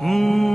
Mm.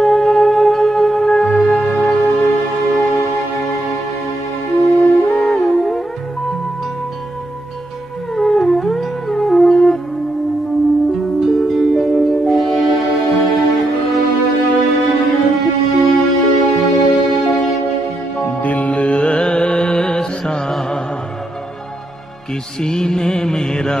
किसी ने मेरा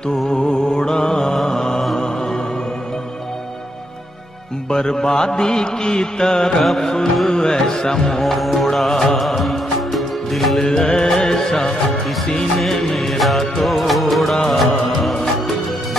तोड़ा। बर्बादी की तरफ़ ऐसा मोड़ा। दिल ऐसा किसी ने मेरा तोड़ा।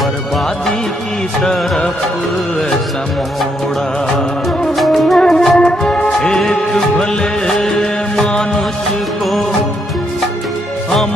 बर्बादी की तरफ़ ऐसा मोड़ा।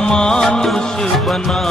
अमानुष बना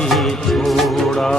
के छोड़ा।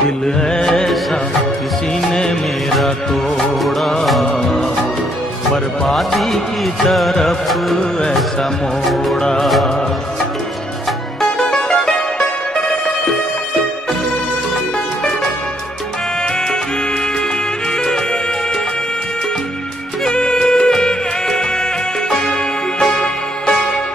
दिल ऐसा, किसी ने मेरा तोड़ा। बर्बादी की तरफ़ ऐसा मोड़ा।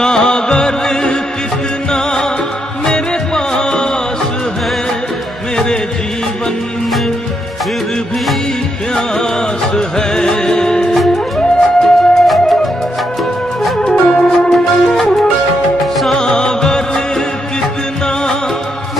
सागर कितना मेरे पास है, मेरे जीवन में फिर भी प्यास है। सागर कितना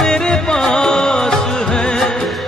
मेरे पास है,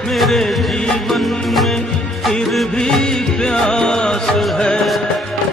मेरे जीवन में फिर भी प्यास है।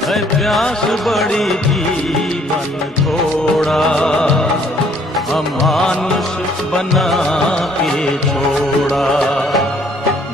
है प्यास बड़ी जीवन थोड़ा हम मानुष बना के छोड़ा।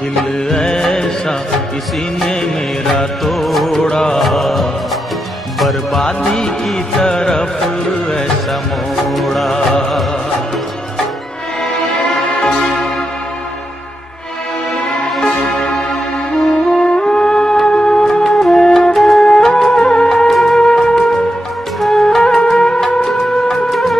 दिल ऐसा किसी ने मेरा तोड़ा। बर्बादी की तरफ़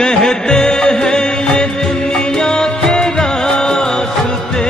कहते हैं ये दुनिया के रास्ते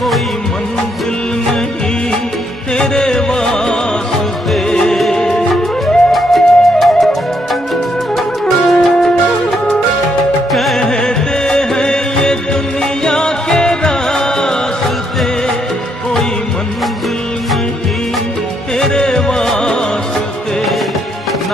कोई मंजिल नहीं तेरे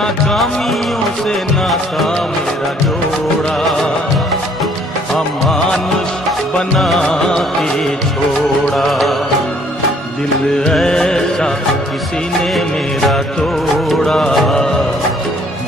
नाकामियों से नाता मेरा जोड़ा। हम मानुष बना के छोड़ा। दिल ऐसा किसी ने मेरा तोड़ा।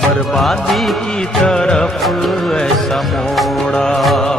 बर्बादी की तरफ़ ऐसा मोड़ा।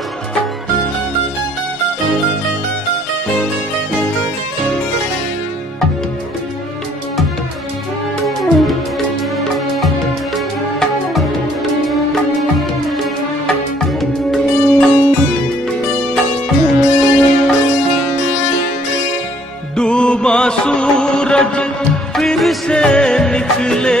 सूरज फिर से निकले,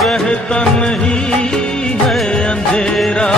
रहता नहीं है अंधेरा।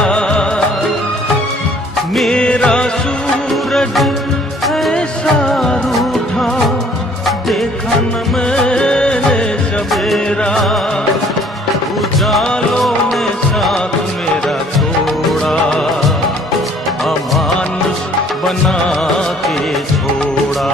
मेरा सूरज ऐसा रूठा, देखा न मैंने सवेरा। उजालों ने साथ मेरा छोड़ा, अमानुष बना के छोड़ा।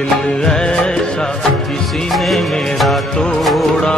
दिल ऐसा किसी ने मेरा तोड़ा।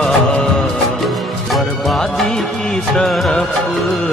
बर्बादी की तरफ़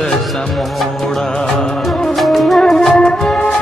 ऐसा मोड़ा।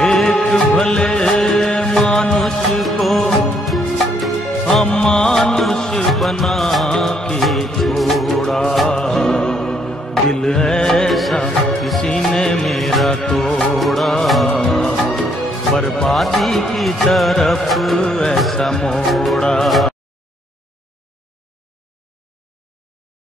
एक भले बर्बादी की तरफ़ ऐसा मोड़ा।